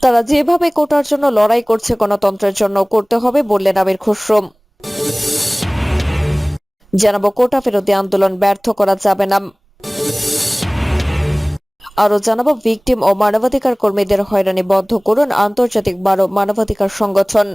তারা যেভাবে কোটার জন্য লড়াই করছে গণতন্ত্রের জন্য করতে হবে বললেন আমির খুসরো জানাব, কোটা বিরোধী আন্দোলন ব্যর্থ করা যাবে না। আরও জানাব, ভিকটিম ও মানবাধিকার কর্মীদের হয়রানি বন্ধ করুন আন্তর্জাতিক বারো মানবাধিকার সংগঠন।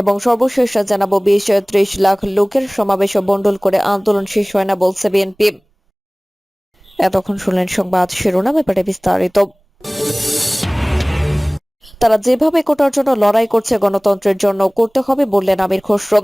এবং সর্বশেষ জানাব, বিশ ত্রিশ লাখ লোকের সমাবেশ বন্ডল করে আন্দোলন শেষ হয় না বলছে বিএনপি। এতক্ষণ শুনলেন সংবাদ শিরোনাম, এবারে বিস্তারিত। তারা যেভাবে কোটার জন্য লড়াই করছে গণতন্ত্রের জন্য করতে হবে বললেন আমির খসরু।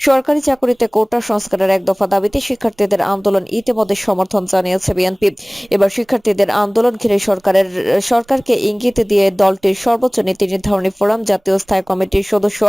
সরকারি চাকরিতে কোটা সংস্কারের এক দফা দাবিতে শিক্ষার্থীদের আন্দোলন ইতিমধ্যে সমর্থন জানিয়েছে বিএনপি। এবার শিক্ষার্থীদের আন্দোলন ঘিরে সরকারের, সরকারকে ইঙ্গিত দিয়ে দলটির সর্বোচ্চ নীতি নির্ধারণী ফোরাম, জাতীয় স্থায়ী কমিটির সদস্য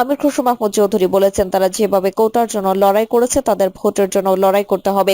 আমির খসরু মাহমুদ চৌধুরী বলেছেন, তারা যেভাবে কোটার জন্য লড়াই করেছে, তাদের ভোটের জন্য লড়াই করতে হবে।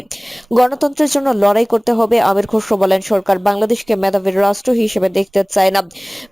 গণতন্ত্রের জন্য লড়াই করতে হবে, আমির খসরু বলেন, সরকার বাংলাদেশকে মেধাবীর রাষ্ট্র হিসেবে দেখতে চায় না।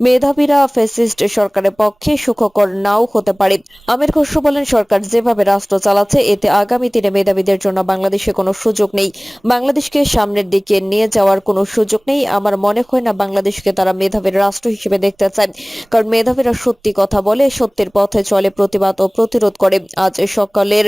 মেধাবীরা ফ্যাসিস্ট সরকারের পক্ষে সুখকর নাও হতে পারে। আমির খসরু বলেন, সরকার যেভাবে রাষ্ট্র চালাচ্ছে, এতে আগামী দিনে মেধাবীদের জন্য বাংলাদেশে কোনো সুযোগ নেই। বাংলাদেশকে সামনের দিকে নিয়ে যাওয়ার কোনো সুযোগ নেই। আমার মনে হয় না বাংলাদেশকে তারা মেধাবীর রাষ্ট্র হিসেবে দেখতে চায়। কারণ মেধাবীরা সত্যি কথা বলে, সত্যের পথে চলে, প্রতিবাদ ও প্রতিরোধ করে। আজ সকালের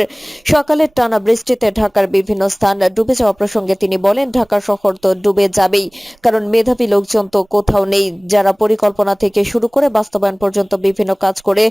সকালের টানা বৃষ্টিতে ঢাকার বিভিন্ন স্থান ডুবে যাওয়া প্রসঙ্গে তিনি বলেন, ঢাকা শহর তো ডুবে যাবেই। কারণ মেধাবী লোকজন তো কোথাও নেই। যারা পরিকল্পনা থেকে শুরু করে বাস্তবায়ন পর্যন্ত বিভিন্ন কাজ করে,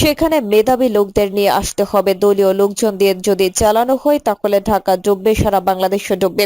সেখানে মেধাবী লোকদের নিয়ে আসতে হবে। দলীয় লোকজন দিয়ে যদি চালানো হয়, তাহলে ঢাকা ডুববে, সারা বাংলাদেশও ডুববে।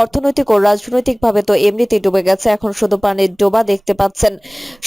অর্থনৈতিক ও রাজনৈতিক ভাবে তো এমনিতেই ডুবে গেছে, এখন শুধু পানির ডোবা দেখতে পাচ্ছেন।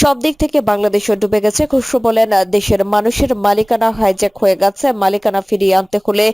সব দিক থেকে বাংলাদেশও ডুবে গেছে খুশরু বলেন, দেশের মানুষের মালিকানা হাইজ্যাক হয়ে গেছে, মালিকানা ফিরিয়ে আনতে হলে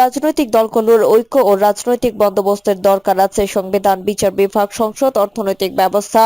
রাজনৈতিক দলগুলোর ঐক্য ও রাজনৈতিক বন্দোবস্তের দরকার আছে। সংবিধান, বিচার বিভাগ, সংসদ, অর্থনৈতিক ব্যবস্থা,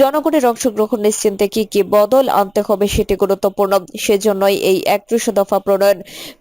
জনগণের অংশগ্রহণ নিশ্চিন্তে কি কি বদল আনতে হবে সেটি গুরুত্বপূর্ণ। সেজন্যই এই একত্রিশ দফা প্রণয়ন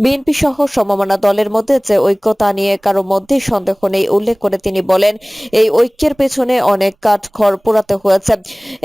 বিএনপি সহ সমমনা দলের মধ্যে যে ঐক্যতা নিয়ে কারও মধ্যে সন্দেহ নেই, উল্লেখ করে তিনি বলেন, এই ঐক্যের পেছনে অনেক কাঠ খড় পোড়াতে হয়েছে।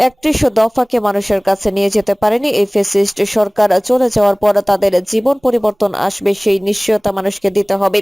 একত্রিশ দফাকে মানুষের কাছে নিয়ে যেতে পারেনি এই ফেসিস্ট সরকার। চলে যাওয়ার পর তাদের জীবন পরিবর্তন আসবে, সেই নিশ্চয়তা মানুষকে দিতে হবে।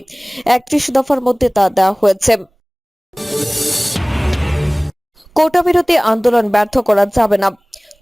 একত্রিশ দফার মধ্যে তা দেওয়া হয়েছে। কোটা বিরোধী আন্দোলন ব্যর্থ করা যাবে না।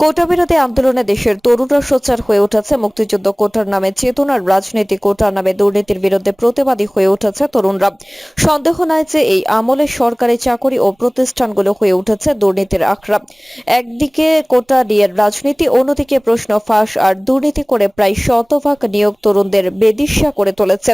কোটা বিরোধী আন্দোলনে দেশের তরুণরা সোচ্চার হয়ে উঠেছে। মুক্তিযুদ্ধ কোটার নামে চেতনার রাজনীতি কোটার নামে দুর্নীতির বিরুদ্ধে প্রতিবাদী হয়ে উঠেছে তরুণরা। সন্দেহ নাই যে এই আমলে সরকারি চাকরি ও প্রতিষ্ঠানগুলো হয়ে উঠেছে দুর্নীতির আখড়া। একদিকে কোটা নিয়ে রাজনীতি, অন্যদিকে প্রশ্ন ফাঁস আর দুর্নীতি করে প্রায় শতভাগ নিয়োগ তরুণদের বেদিশা করে তুলেছে।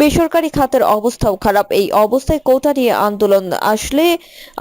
বেসরকারি খাতের অবস্থাও খারাপ। এই অবস্থায় কোটা নিয়ে আন্দোলন আসলে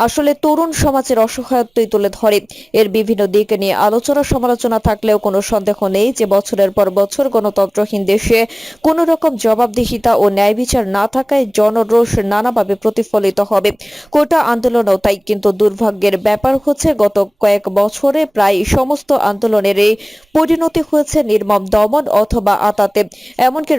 আসলে তরুণ সমাজের অসহায়ত্বই তুলে ধরে। এর বিভিন্ন দিক নিয়ে আলোচনা সমালোচনা থাকলেও কোনো সন্দেহ নেই যে বছরের পর বছর গণতন্ত্রহীন দেশে কোনো রকম জবাবদিহিতা ও ন্যায় বিচার না থাকায় জনরোষ নানাভাবে প্রতিফলিত হবে। কোটা আন্দোলনও তাই, কিন্তু দুর্ভাগ্যের ব্যাপার হচ্ছে গত কয়েক বছরে প্রায় সমস্ত আন্দোলনের এই পরিণতি হয়েছে নির্মম দমন অথবা আতাতে। এমনকি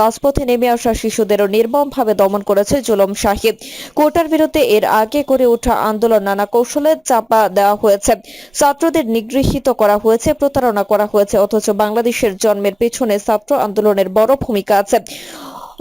রাজপথে নেমে আসা শিশুদেরও নির্মমভাবে দমন করেছে জুলম সাহিব কোটার বিরুদ্ধে এর আগে করে ওঠা আন্দোলন নানা কৌশলে চাপা দেওয়া হয়েছে। ছাত্রদের নিগৃহীত করা হয়েছে প্রতারণা করা হয়েছে অথচ বাংলাদেশের জন্মের পেছনে ছাত্র আন্দোলনের বড় ভূমিকা আছে।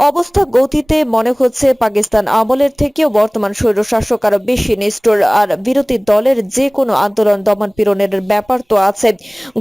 অবস্থা গতিতে মনে হচ্ছে পাকিস্তান আমলের থেকেও বর্তমান স্বৈরশাসক আরও বেশি নিষ্ঠুর, আর বিরোধী দলের যে কোনো আন্দোলন দমন পীড়নের ব্যাপার তো আছে।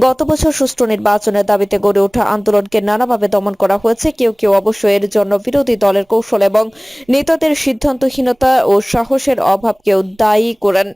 গত বছর সুষ্ঠু নির্বাচনের দাবিতে গড়ে ওঠা আন্দোলনকে নানাভাবে দমন করা হয়েছে। কেউ কেউ অবশ্য এর জন্য বিরোধী দলের কৌশল এবং নেতাদের সিদ্ধান্তহীনতা ও সাহসের অভাবকেও দায়ী করেন।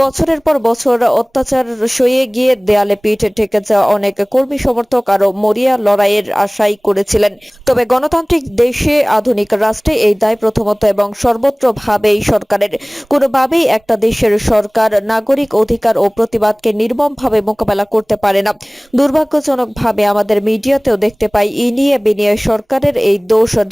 বছরের পর বছর অত্যাচার সয়ে গিয়ে দেয়ালে পিঠে ঠেকে যাওয়া অনেক কর্মী সমর্থক আরও মরিয়া লড়াইয়ের আশাই করেছিলেন। তবে গণতান্ত্রিক দেশে আধুনিক রাষ্ট্রে এই দায় প্রথমত এবং সর্বত্র ভাবেই সরকারের। কোনোভাবেই একটা দেশের সরকার নাগরিক অধিকার ও প্রতিবাদকে নির্মমভাবে মোকাবেলা করতে পারে না। দুর্ভাগ্যজনকভাবে আমাদের মিডিয়াতেও দেখতে পাই, ই নিয়ে বিনিয়ে সরকারের এই দোষ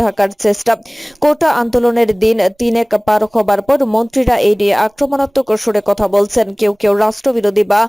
ঢাকার চেষ্টা। কোটা আন্দোলনের দিন তিনেক পার হবার পর মন্ত্রীরা এই নিয়ে আক্রমণাত্মক সুরে কথা বলছেন। কেউ কেউ রাষ্ট্রবিরোধী বা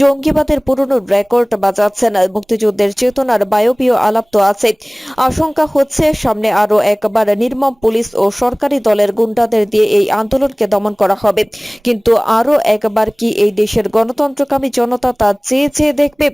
জঙ্গিবাদের পুরনো রেকর্ড বাজাচ্ছেন। মুক্তিযুদ্ধের চেতনার বায়বীয় আলাপ তো আছে আশঙ্কা হচ্ছে সামনে আরও একবার নির্মম পুলিশ ও সরকারি দলের গুন্ডাদের দিয়ে এই আন্দোলনকে দমন করা হবে। কিন্তু আরও একবার কি এই দেশের গণতন্ত্রকামী জনতা তা চেয়ে চেয়ে দেখবে?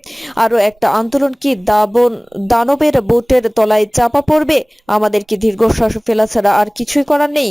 আরও একটা আন্দোলন কি দাবন দানবের বুটের তলায় চাপা পড়বে? আমাদের কি দীর্ঘশ্বাস ফেলা ছাড়া আর কিছুই করার নেই?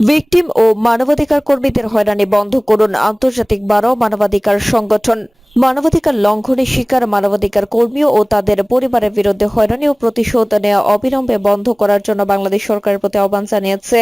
ভিকটিম ও মানবাধিকার কর্মীদের হয়রানি বন্ধ করুন। আন্তর্জাতিক বারো মানবাধিকার সংগঠন। মানবাধিকার লঙ্ঘনের শিকার মানবাধিকার কর্মী ও তাদের পরিবারের বিরুদ্ধে হয়রানি ও প্রতিশোধ নেওয়া অবিলম্বে বন্ধ করার জন্য বাংলাদেশ সরকারের প্রতি আহ্বান জানিয়েছে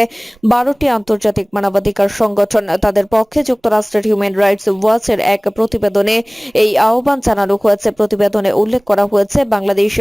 বারোটি আন্তর্জাতিক মানবাধিকার সংগঠন। তাদের পক্ষে যুক্তরাষ্ট্রের হিউম্যান রাইটস ওয়াচের এক প্রতিবেদনে এই আহ্বান জানানো হয়েছে। প্রতিবেদনে উল্লেখ করা হয়েছে, বাংলাদেশ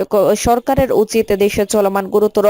সরকারের উচিত দেশে চলমান গুরুতর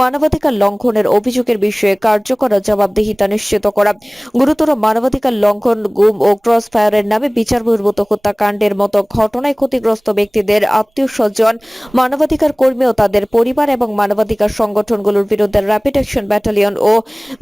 মানবাধিকার লঙ্ঘনের অভিযোগের বিষয়ে কার্যকর জবাবদিহিতা নিশ্চিত করা। গুরুতর মানবাধিকার লঙ্ঘন, গুম ও ক্রস ফায়ারের নামে বিচার বহির্ভূত হত্যাকাণ্ডের মতো ঘটনায় ক্ষতিগ্রস্ত ব্যক্তিদের আত্মীয় স্বজন, মানবাধিকার কর্মী ও তাদের পরিবার এবং মানবাধিকার সংগঠনগুলোর বিরুদ্ধে র্যাপিড অ্যাকশন ব্যাটালিয়ন ও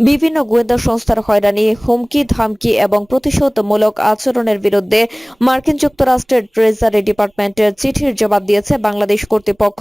বিভিন্ন গোয়েন্দা সংস্থার হয়রানি, হুমকি, ধামকি এবং প্রতিশোধমূলক আচরণের বিরুদ্ধে মার্কিন যুক্তরাষ্ট্রের ট্রেজারি ডিপার্টমেন্টের চিঠির জবাব দিয়েছে বাংলাদেশ কর্তৃপক্ষ।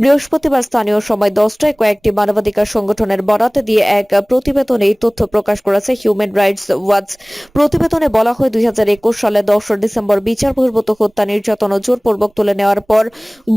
বৃহস্পতিবার স্থানীয় সময় দশটায় কয়েকটি মানবাধিকার সংগঠনের বরাতে দিয়ে এক প্রতিবেদনে এই তথ্য প্রকাশ করেছে হিউম্যান রাইটস ওয়াচ প্রতিবেদনে বলা হয়, দুই হাজার একুশ সালে দশ ডিসেম্বর বিচার বহির্ভূত হত্যা, নির্যাতন ও জোরপূর্বক তুলে নেওয়ার পর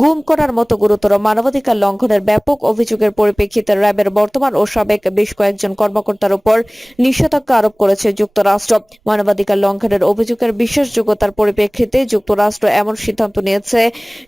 গুম করার মতো গুরুতর মানবাধিকার লঙ্ঘনের ব্যাপক অভিযোগের পরিপ্রেক্ষিতে র্যাবের বর্তমান ও সাবেক বেশ কয়েকজন কর্মকর্তার উপর নিষেধাজ্ঞা আরোপ করেছে যুক্তরাষ্ট্র। মানবাধিকার লঙ্ঘনের অভিযোগের বিশ্বাসযোগ্যতার পরিপ্রেক্ষিতে যুক্তরাষ্ট্র এমন সিদ্ধান্ত নিয়েছে,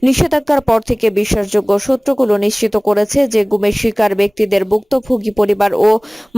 নিষেধাজ্ঞার পর থেকে বিশ্বাসযোগ্য সূত্রগুলো নিশ্চিত করেছে যে গুমের শিকার ব্যক্তিদের ভুক্তভোগী পরিবার ও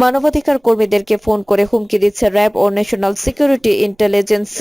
মানবাধিকার কর্মীদেরকে ফোন করে হুমকি দিচ্ছে র্যাব ও ন্যাশনাল সিকিউরিটি ইন্টেলিজেন্স।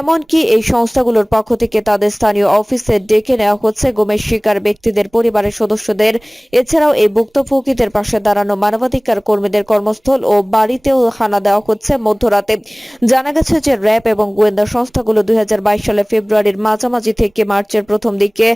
এমনকি এই সংস্থাগুলোর পক্ষ থেকে তাদের স্থানীয় অফিসে ডেকে নেওয়া হচ্ছে গুমের শিকার ব্যক্তিদের, পরিবারের সদস্যদের। এছাড়াও এই ভুক্তভোগীদের পাশে দাঁড়ানো মানবাধিকার কর্মীদের কর্মস্থল ও বাড়িতেও হানা দেওয়া হচ্ছে মধ্যরাতে। জানা গেছে যে র্যাব এবং গোয়েন্দা সংস্থাগুলো দুই সালে ফেব্রুয়ারির মাঝামাঝি থেকে মার্চের প্রথম দিকে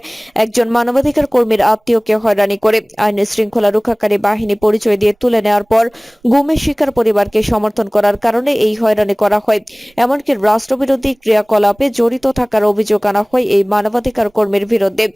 একজন মানবাধিকার কর্মীর আত্মীয়কে হয়রানি করে। আইনের শৃঙ্খলা রক্ষাকারী বাহিনী পরিচয় দিয়ে তুলে নেওয়ার পর গুমের শিকার পরিবারকে সমর্থন করার কারণে এই হয়রানি করা হয়। এমনকি রাষ্ট্রবিরোধী ক্রিয়াকলাপে জড়িত থাকার অভিযোগ আনা হয় এই মানবাধিকার কর্মীর বিরুদ্ধে।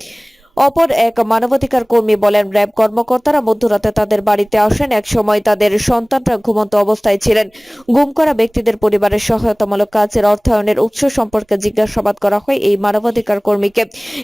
অপর এক মানবাধিকার কর্মী বলেন, র্যাব কর্মকর্তারা মধ্যরাতে তাদের বাড়িতে আসেন। এক সময় তাদের সন্তানরা ঘুমন্ত অবস্থায় ছিলেন। গুম করা ব্যক্তিদের পরিবারের সহায়তামূলক কাজের অর্থায়নের উৎস সম্পর্কে জিজ্ঞাসাবাদ করা হয় এই মানবাধিকার কর্মীকে।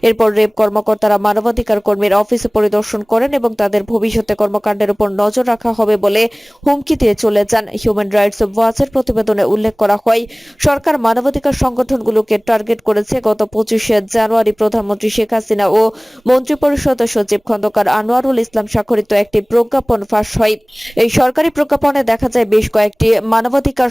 এরপর র্যাব কর্মকর্তারা মানবাধিকার কর্মীর অফিসে পরিদর্শন করেন এবং তাদের ভবিষ্যতে কর্মকাণ্ডের উপর নজর রাখা হবে বলে হুমকি দিয়ে চলে যান। হিউম্যান রাইটস ওয়াচের প্রতিবেদনে উল্লেখ করা হয়, সরকার মানবাধিকার সংগঠনগুলোকে টার্গেট করেছে। গত পঁচিশে জানুয়ারি প্রধানমন্ত্রী শেখ হাসিনা ও মন্ত্রিপরিষদ সচিব খন্দকার আনোয়ারুল ইসলাম স্বাক্ষরিত একটি প্রজ্ঞাপন ফাঁস হয়। এই সরকারি প্রজ্ঞাপনে দেখা যায় বেশ কয়েকটি মানবাধিকার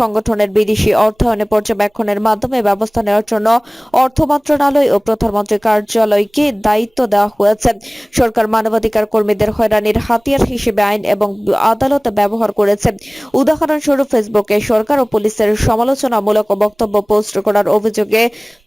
সংগঠনের বিদেশি অর্থায়নে পর্যবেক্ষণের মাধ্যমে ব্যবস্থা নেওয়ার জন্য অর্থ মন্ত্রণালয় ও প্রধানমন্ত্রী কার্যালয়কে দায়িত্ব দেওয়া হয়েছে। সরকার মানবাধিকার কর্মীদের হয়রানির হাতিয়ার হিসেবে আইন এবং আদালত ব্যবহার করেছে। উদাহরণস্বরূপ, ফেসবুকে সরকার ও পুলিশের সমালোচনামূলক বক্তব্য পোস্ট করার অভিযোগে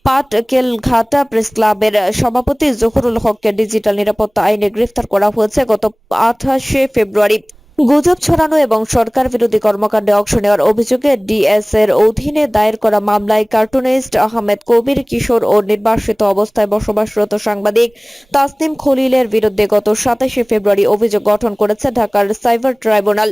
পাটকেলঘাটা প্রেস ক্লাবের সভাপতি জহুরুল হককে ডিজিটাল নিরাপত্তা আইনে গ্রেফতার করা হয়েছে গত আঠাশে ফেব্রুয়ারি। গুজব ছড়ানো এবং সরকার বিরোধী কর্মকাণ্ডে অংশ নেওয়ার অভিযোগে ডিএস এর অধীনে দায়ের করা মামলায় কার্টুনিস্ট আহমেদ কবির, কিশোর ও নির্বাসিত অবস্থায় বসবাসরত সাংবাদিক তাসনিম খলিলের বিরুদ্ধে গত সাতাশে ফেব্রুয়ারি অভিযোগ গঠন করেছে ঢাকার সাইবার ট্রাইব্যুনাল।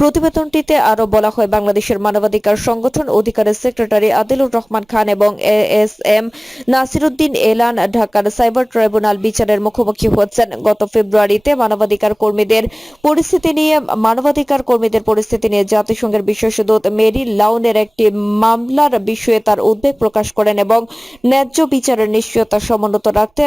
প্রতিবেদনটিতে আরও বলা হয়, বাংলাদেশের মানবাধিকার সংগঠন অধিকারের সেক্রেটারি আদিলুর রহমান খান এবং এ এস এম নাসিরুদ্দিন এলান ঢাকার সাইবার ট্রাইব্যুনাল বিচারের মুখোমুখি হচ্ছেন। গত ফেব্রুয়ারিতে মানবাধিকার কর্মীদের পরিস্থিতি নিয়ে মানবাধিকার কর্মীদের পরিস্থিতি নিয়ে জাতিসংঘের বিশেষ দূত মেরি লাউনের একটি মামলার বিষয়ে তার উদ্বেগ প্রকাশ করেন এবং ন্যায্য বিচারের নিশ্চয়তা সমুন্নত রাখতে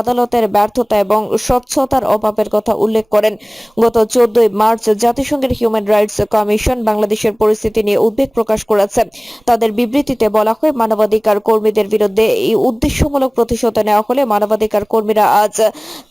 আদালতের ব্যর্থতা এবং স্বচ্ছতার অভাবের কথা উল্লেখ করেন। গত চোদ্দই মার্চ জাতিসংঘের হিউম্যান রাইটস কমিশন বাংলাদেশের পরিস্থিতি নিয়ে উদ্বেগ প্রকাশ করেছে। তাদের বিবৃতিতে বলা হয়, মানবাধিকার কর্মীদের বিরুদ্ধে এই উদ্দেশ্যমূলক প্রতিশোধ নেওয়া হলে মানবাধিকার কর্মীরা আজ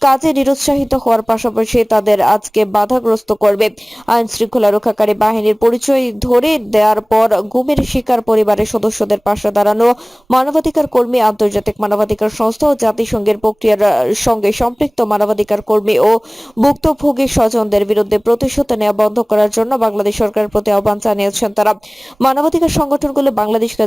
কাজে নিরুৎসাহিত হওয়ার পাশাপাশি তাদের আজকে বাধাগ্রস্ত করবে। আইন শৃঙ্খলা রক্ষাকারী বাহিনীর পরিচয় ধরে দেওয়ার পর গুমের শিকার পরিবারের সদস্যদের পাশে দাঁড়ানো মানবাধিকার কর্মী, আন্তর্জাতিক মানবাধিকার সংস্থা ও জাতিসংঘের প্রক্রিয়ার সঙ্গে সম্পৃক্ত মানবাধিকার কর্মী ও ভুক্তভোগী স্বজনদের বিরুদ্ধে প্রতিশোধ নেওয়া বন্ধ করার জন্য বাংলাদেশ সরকারের প্রতি আহ্বান জানিয়েছেন তারা। মানবাধিকার সংগঠনগুলো বাংলাদেশকে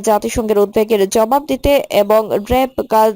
জাতিসংঘের উদ্বেগের জবাব দিতে এবং র্যাব কাজ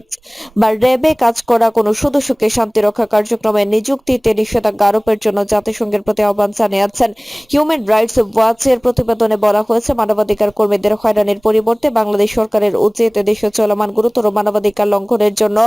বা র্যাবে কাজ করা কোনো সদস্যকে শান্তি রক্ষা কার্যক্রমে নিযুক্তিতে নিষেধাজ্ঞা আরোপের জন্য জাতিসংঘের প্রতি আহ্বান জানিয়েছেন হিউম্যান রাইটস ওয়াচের প্রতিবেদনে বলা হয়েছে, মানবাধিকার কর্মীদের হয়রানির পরিবর্তে বাংলাদেশ সরকারের উচিত দেশে চলমান গুরুতর মানবাধিকার লঙ্ঘনের জন্য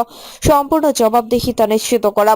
সম্পূর্ণ জবাবদিহিতা নিশ্চিত করা।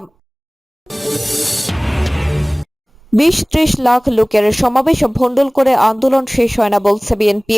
বিশ ত্রিশ লাখ লোকের সমাবেশ ভণ্ডুল করে আন্দোলন শেষ হয় না বলছে বিএনপি।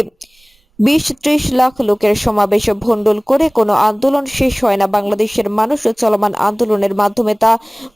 বিশ ত্রিশ লাখ লোকের সমাবেশ ভণ্ডুল করে কোনো আন্দোলন শেষ হয় না। বাংলাদেশের মানুষ চলমান আন্দোলনের মাধ্যমে তা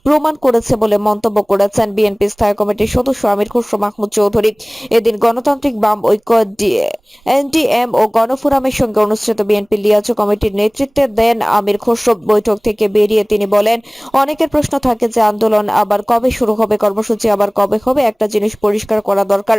প্রমাণ করেছে বলে মন্তব্য করেছেন বিএনপি স্থায়ী কমিটির সদস্য আমির খসরু মাহমুদ চৌধুরী। এদিন গণতান্ত্রিক বাম ঐক্য এনডিএম ও গণফোরামের সঙ্গে অনুষ্ঠিত বিএনপি লিয়াজু কমিটির নেতৃত্বে দেন আমির খসরু। বৈঠক থেকে বেরিয়ে তিনি বলেন, অনেকের প্রশ্ন থাকে যে আন্দোলন আবার কবে শুরু হবে, কর্মসূচি আবার কবে হবে, একটা জিনিস পরিষ্কার করা দরকার।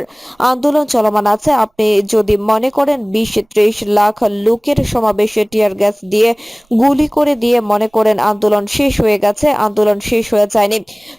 আন্দোলন চলমান আছে। আপনি যদি মনে করেন বিশ ত্রিশ লাখ লোকের সমাবেশে টিয়ার গ্যাস দিয়ে গুলি করে দিয়ে মনে করেন আন্দোলন শেষ হয়ে গেছে, আন্দোলন শেষ হয়ে যায়নি।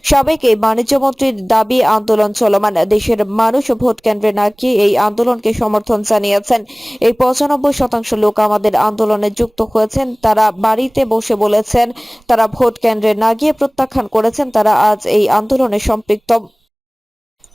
সাবেক এই বাণিজ্য মন্ত্রীর দাবি, আন্দোলন চলমান। দেশের মানুষ ভোট কেন্দ্রে না গিয়ে এই আন্দোলনকে সমর্থন জানিয়েছেন। এই পঁচানব্বই শতাংশ লোক আমাদের আন্দোলনে যুক্ত হয়েছেন। তারা বাড়িতে বসে বলেছেন, তারা ভোট কেন্দ্রে না গিয়ে প্রত্যাখ্যান করেছেন। তারা আজ এই আন্দোলনে সম্পৃক্ত।